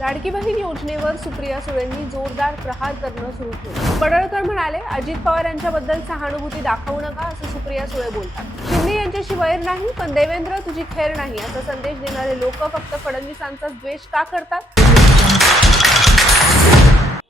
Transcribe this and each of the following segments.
लाडकी बहीण योजनेवर सुप्रिया सुळेंनी जोरदार प्रहार करणं सुरू केलं. पडळकर म्हणाले अजित पवार यांच्याबद्दल सहानुभूती दाखवू नका असं सुप्रिया सुळे बोलतात. शिंदे यांच्याशी वैर नाही पण देवेंद्र तुझी खेर नाही असा संदेश देणारे लोक फक्त फडणवीसांचा द्वेष का करतात?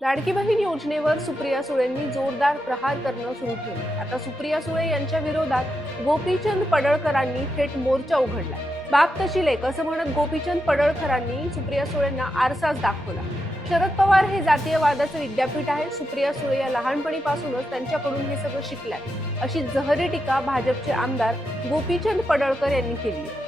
लाडकी बहीण योजनेवर सुप्रिया सुळेंनी जोरदार प्रहार करणं सुरू केलं. आता सुप्रिया सुळे यांच्या विरोधात गोपीचंद पडळकरांनी थेट मोर्चा उघडला. बाप तशी लेख असं म्हणत गोपीचंद पडळकरांनी सुप्रिया सुळेंना आरसाच दाखवला. शरद पवार हे जातीयवादाचं विद्यापीठ आहे. सुप्रिया सुळे या लहानपणीपासूनच त्यांच्याकडून हे सगळं शिकलंय अशी जहरी टीका भाजपचे आमदार गोपीचंद पडळकर यांनी केली आहे.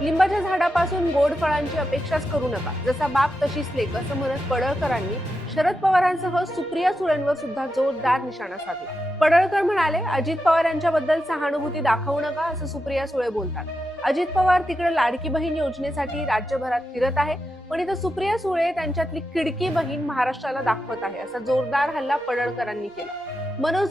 लिंबाच्या झाडापासून गोड फळांची अपेक्षाच करू नका. जसा बाप तशीच लेख असं म्हणत पडळकरांनी शरद पवारांसह सुप्रिया सुळेंवर सुद्धा जोरदार निशाणा साधला. पडळकर म्हणाले अजित पवार यांच्याबद्दल सहानुभूती दाखवू नका असं सुप्रिया सुळे बोलतात. अजित पवार तिकडे लाडकी बहीण योजनेसाठी राज्यभरात फिरत आहे पण इथं सुप्रिया सुळे त्यांच्यातली किडकी बहीण महाराष्ट्राला दाखवत आहे असा जोरदार हल्ला पडळकरांनी केला. मनोज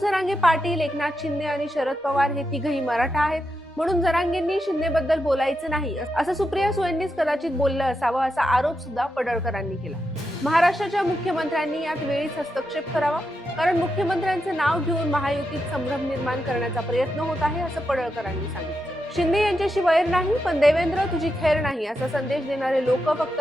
धरांगे पाटील एकनाथ शिंदे आणि शरद पवार हे तिघही मराठा आहेत. म्हणून जरांगेंनी शिंदेबद्दल बोलायचं नाही असं सुप्रिया सुळेंनीच कदाचित बोललं असावं असा आरोप सुद्धा पडळकरांनी केला. महाराष्ट्राच्या मुख्यमंत्र्यांनी यात वेळीच हस्तक्षेप करावा कारण मुख्यमंत्र्यांचं नाव घेऊन महायुतीत संभ्रम निर्माण करण्याचा प्रयत्न होत आहे असं पडळकरांनी सांगितलं. शिंदे यांच्याशी वैर नाही पण देवेंद्र तुझी खेर नाही असा संदेश देणारे लोक फक्त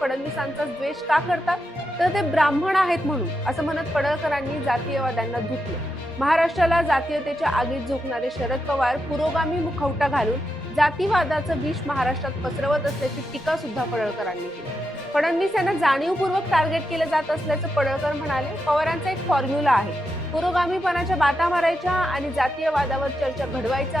फडणवीसांचा द्वेष का करतात? तर ते ब्राह्मण आहेत म्हणून असं म्हणत पडळकरांनी जातीयवाद्यांना धुतलं. महाराष्ट्राला जातीयतेच्या आगीत झोकणारे शरद पवार पुरोगामी मुखवटा घालून जातीवादाचं विष महाराष्ट्रात पसरवत असल्याची टीका सुद्धा पडळकरांनी केली. फडणवीस यांना जाणीवपूर्वक टार्गेट केलं जात असल्याचं पडळकर म्हणाले पवारांचा एक फॉर्म्युला आहे. पुरोगामीपणाच्या बाता मारायच्या आणि जातीयवादावर चर्चा घडवायच्या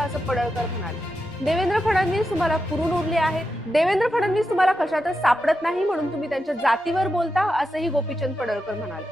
असं पडळकर म्हणाले. देवेंद्र फडणवीस तुम्हाला पुरून उरले आहेत. देवेंद्र फडणवीस तुम्हाला कशातच सापडत नाही म्हणून तुम्ही त्यांच्या जातीवर बोलता असंही गोपीचंद पडळकर म्हणाले.